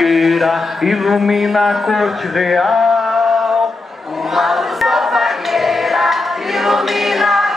faqueira ilumina a corte real. Uma luz da faqueira ilumina a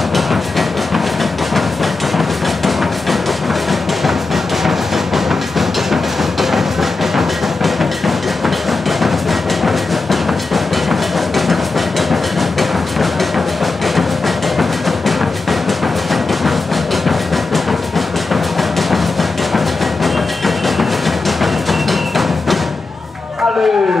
Bali.